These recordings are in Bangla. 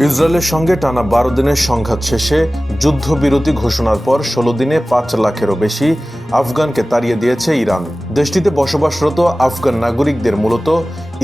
ইসরায়েলের সঙ্গে টানা বারো দিনের সংঘাত শেষে যুদ্ধবিরতি ঘোষণার পর ষোলো দিনে পাঁচ লাখেরও বেশি আফগানকে তাড়িয়ে দিয়েছে ইরান। দেশটিতে বসবাসরত আফগান নাগরিকদের মূলত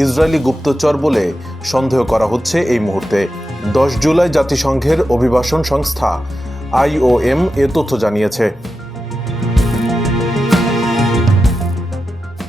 ইসরায়েলি গুপ্তচর বলে সন্দেহ করা হচ্ছে এই মুহূর্তে। দশ জুলাই জাতিসংঘের অভিবাসন সংস্থা আইওএম এ তথ্য জানিয়েছে।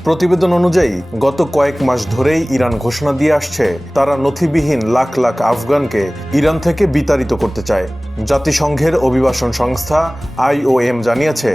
প্রতিবেদন অনুযায়ী, গত কয়েক মাস ধরেই ইরান ঘোষণা দিয়ে আসছে, তারা নথিবিহীন লাখ লাখ আফগানকে ইরান থেকে বিতাড়িত করতে চায়। জাতিসংঘের অভিবাসন সংস্থা আইওএম জানিয়েছে,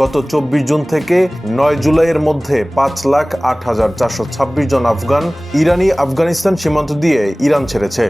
গত চব্বিশ জুন থেকে নয় জুলাইয়ের মধ্যে পাঁচ লাখ আট হাজার চারশো ছাব্বিশ জন আফগান ইরানি আফগানিস্তান সীমান্ত দিয়ে ইরান ছেড়েছে।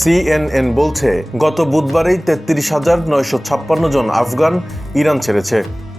সিএনএন বলছে, গত বুধবারেই তেত্রিশ হাজার নয়শো ছাপ্পান্ন জন আফগান ইরান ছেড়েছে।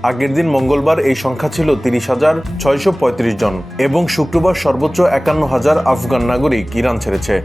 আগের দিন মঙ্গলবার এই সংখ্যা ছিল তিরিশ হাজার ছয়শো পঁয়ত্রিশ জন এবং শুক্রবার সর্বোচ্চ একান্ন হাজার আফগান নাগরিক ইরান ছেড়েছে।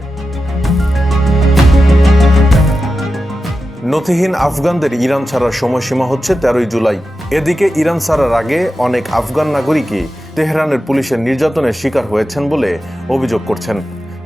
নথিহীন আফগানদের ইরান ছাড়ার সময়সীমা হচ্ছে তেরোই জুলাই। এদিকে ইরান ছাড়ার আগে অনেক আফগান নাগরিকই তেহরানের পুলিশের নির্যাতনের শিকার হয়েছেন বলে অভিযোগ করছেন।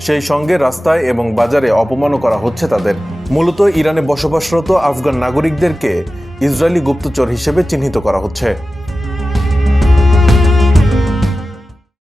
সেই সঙ্গে রাস্তায় এবং বাজারে অপমানও করা হচ্ছে তাদের। মূলত ইরানে বসবাসরত আফগান নাগরিকদেরকে ইসরায়েলি গুপ্তচর হিসেবে চিহ্নিত করা হচ্ছে।